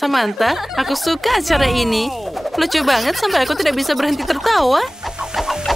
Samantha, aku suka acara ini. Lucu banget sampai aku tidak bisa berhenti tertawa.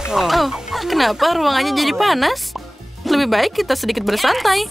Oh, kenapa ruangannya jadi panas? Lebih baik kita sedikit bersantai.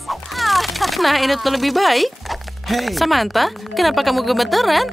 Nah, ini tuh lebih baik. Samantha, kenapa kamu gemeteran?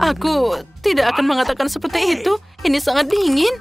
Aku tidak akan mengatakan seperti itu. Ini sangat dingin.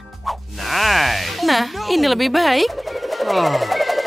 Nah, ini lebih baik.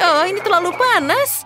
Oh, ini terlalu panas.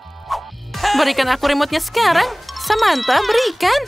Berikan aku remote-nya sekarang. Samantha, berikan.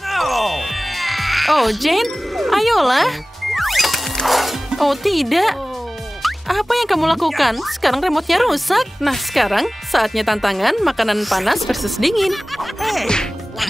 Oh, Jane, ayolah. Oh, tidak. Apa yang kamu lakukan? Sekarang remote-nya rusak. Nah, sekarang saatnya tantangan makanan panas versus dingin.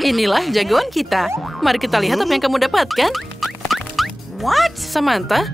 Inilah jagoan kita. Mari kita lihat apa yang kamu dapatkan. What? Samantha,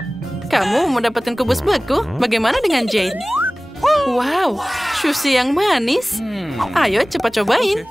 kamu mendapatkan kubus beku. Bagaimana dengan Jane? Wow, sushi yang manis. Ayo cepat cobain.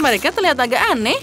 Mereka terlihat agak aneh.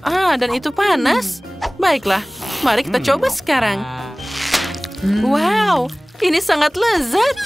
Ah, dan itu panas. Baiklah, mari kita coba sekarang. Wow, ini sangat lezat.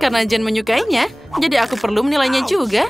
Karena Jen menyukainya, jadi aku perlu menilainya juga.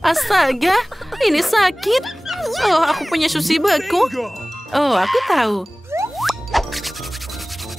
Astaga, ini sakit. Oh, aku punya sushi beku. Oh, aku tahu.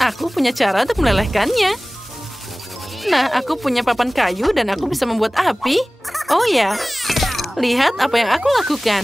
Aku punya cara untuk melelehkannya. Nah, aku punya papan kayu dan aku bisa membuat api. Oh ya, lihat apa yang aku lakukan.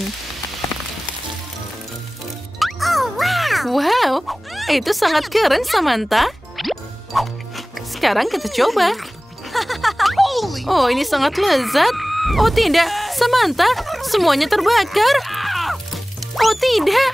Wow, itu sangat keren, Samantha. Sekarang kita coba. Oh, ini sangat lezat. Oh tidak, Samantha, semuanya terbakar. Oh tidak.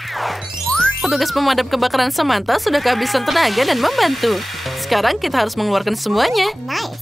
Petugas pemadam kebakaran Samantha sudah kehabisan tenaga dan membantu. Sekarang kita harus mengeluarkan semuanya.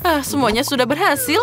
Ah, semuanya sudah berhasil.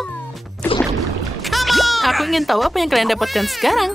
Aku ingin tahu apa yang kalian dapatkan sekarang.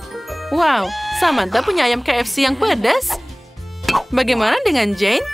Wow, Samantha punya ayam KFC yang pedas. Bagaimana dengan Jane?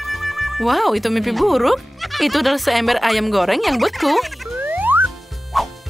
Wow, itu mimpi buruk. Itu adalah seember ayam goreng yang beku.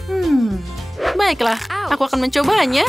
Hmm, baiklah, aku akan mencobanya.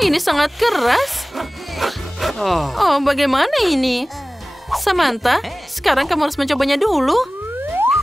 Ini sangat keras. Oh, bagaimana ini? Samantha, sekarang kamu harus mencobanya dulu.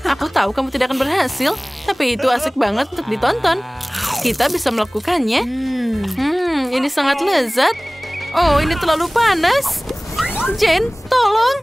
Aku tahu kamu tidak akan berhasil, tapi itu asik banget untuk ditonton. Kita bisa melakukannya. Hmm, ini sangat lezat. Oh, ini terlalu panas. Jane, tolong.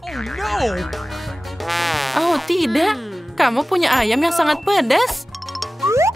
Oh, tidak. Kamu punya ayam yang sangat pedas.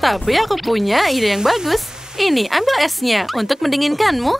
Tapi aku punya ide yang bagus. Ini, ambil esnya untuk mendinginkanmu.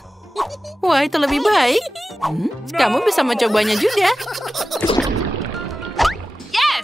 Wah, itu lebih baik. Hmm, Kamu bisa mencobanya juga.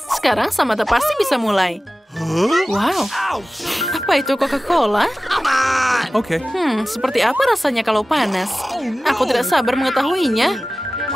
Sekarang Samantha pasti bisa mulai. Wow, apa itu Coca-Cola? Okay. Hmm, seperti apa rasanya kalau panas? Aku tidak sabar mengetahuinya.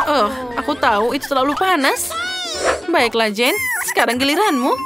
Oh, aku tahu itu terlalu panas. Baiklah, Jane. Sekarang giliranmu.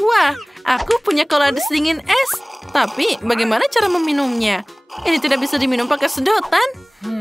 Wah, aku punya koladus dingin es. Tapi, bagaimana cara meminumnya? Ini tidak bisa diminum pakai sedotan.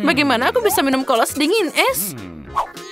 Bagaimana aku bisa minum kolas dingin es?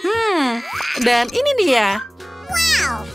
Hmm, dan ini dia.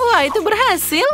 Wah, itu berhasil.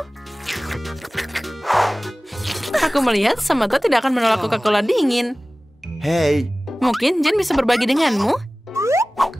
Aku melihat Samantha tidak akan menolak Coca-Cola dingin. Hey, Mungkin Jen bisa berbagi denganmu.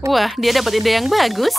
Wah, dia dapat ide yang bagus.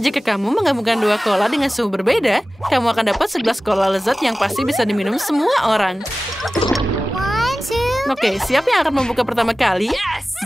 Jika kamu menggabungkan dua cola dengan suhu berbeda, kamu akan dapat segelas cola lezat yang pasti bisa diminum semua orang. Oke, siapa yang akan membuka pertama kali?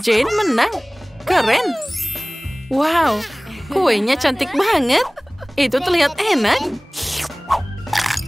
Jane menang. Keren. Wow, kuenya cantik banget. Itu terlihat enak.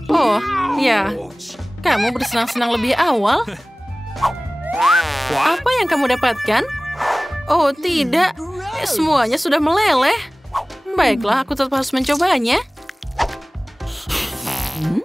Oh, ya. Kamu bersenang-senang lebih awal. Apa yang kamu dapatkan? Oh, tidak. Semuanya sudah meleleh. Baiklah, aku tetap harus mencobanya. Hmm?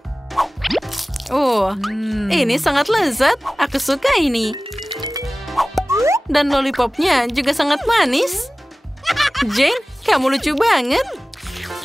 Oh, ini sangat lezat. Aku suka ini. Dan lollipopnya juga sangat manis. Jane, kamu lucu banget.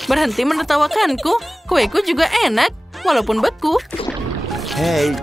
Berhenti menertawakanku. Kueku juga enak, walaupun beku. Hey,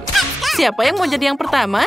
Siapa yang mau jadi yang pertama?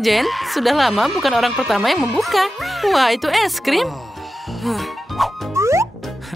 Jen, sudah lama bukan orang pertama yang membuka. Wah, itu es krim.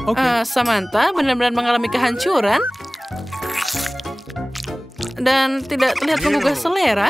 Okay. Eh, Samantha benar-benar mengalami kehancuran. Dan tidak terlihat menggugah selera.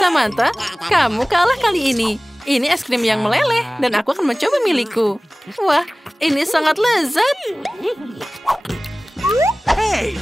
Samantha, kamu kalah kali ini. Ini es krim yang meleleh dan aku akan mencoba milikku. Wah, ini sangat lezat.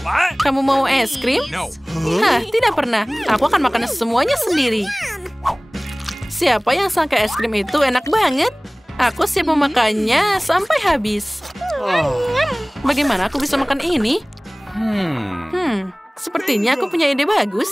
What? Kamu mau es krim? No. Nah, tidak pernah. Aku akan makan semuanya sendiri. Siapa yang sangka es krim itu enak banget? Aku siap memakannya sampai habis. Bagaimana aku bisa makan ini? Hmm. Hmm, sepertinya aku punya ide bagus.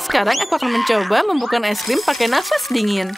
Sekarang aku akan mencoba membuka es krim pakai nafas dingin.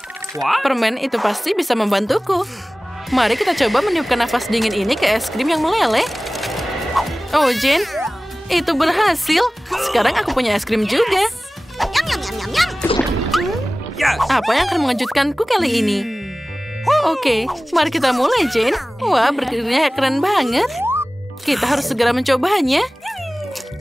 Permen itu pasti bisa membantuku. Mari kita coba meniupkan nafas dingin ini ke es krim yang meleleh. Oh, Jane, itu berhasil. Sekarang aku punya es krim juga. Yes. Apa yang akan mengejutkanku kali ini? Oke, mari kita mulai, Jane. Wah, burgernya keren banget. Kita harus segera mencobanya.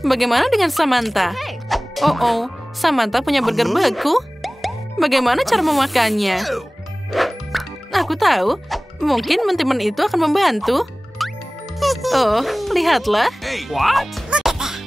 Bagaimana dengan Samantha? Oh, oh, Samantha punya burger beku. Bagaimana cara memakannya? Aku tahu, mungkin teman itu akan membantu. Oh, lihatlah. What?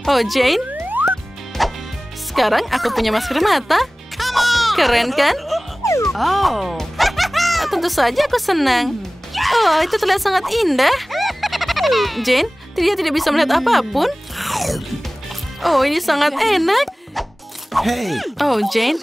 Oh, Jane. Sekarang aku punya masker mata. Keren kan? Oh. Tentu saja aku senang. Oh, itu terlihat sangat indah. Jane, dia tidak bisa melihat apa pun. Oh, ini sangat enak. Hey, Oh, Jane,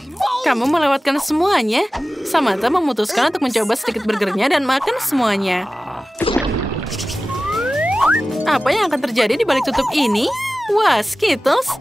kamu melewatkan semuanya. Samantha memutuskan untuk mencoba sedikit burgernya dan makan semuanya. Apa yang akan terjadi di balik tutup ini? Wah, Skittles.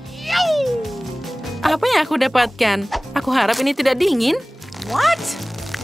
Apa yang aku dapatkan? Aku harap ini tidak dingin. What?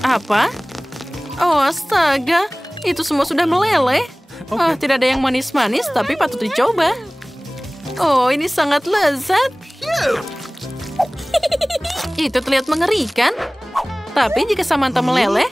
Apa? Oh, astaga. Itu semua sudah meleleh. Oh, tidak ada yang manis-manis, tapi patut dicoba. Oh, ini sangat lezat. Itu terlihat mengerikan. Tapi jika Samantha meleleh,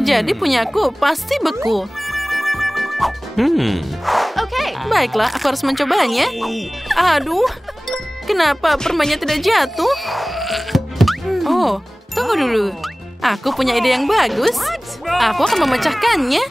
jadi punyaku pasti beku. Hmm. Baiklah, aku harus mencobanya. Aduh, kenapa permennya tidak jatuh? Oh, tunggu dulu. Aku punya ide yang bagus. Aku akan memecahkannya.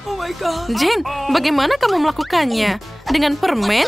Jane, bagaimana kamu melakukannya? Dengan permen?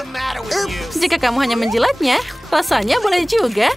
Jika kamu hanya menjilatnya, rasanya boleh juga.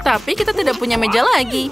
Tapi kita tidak punya meja lagi.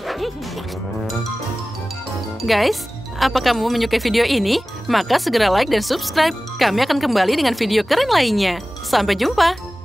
Guys, apa kamu menyukai video ini? Maka segera like dan subscribe. Kami akan kembali dengan video keren lainnya. Sampai jumpa!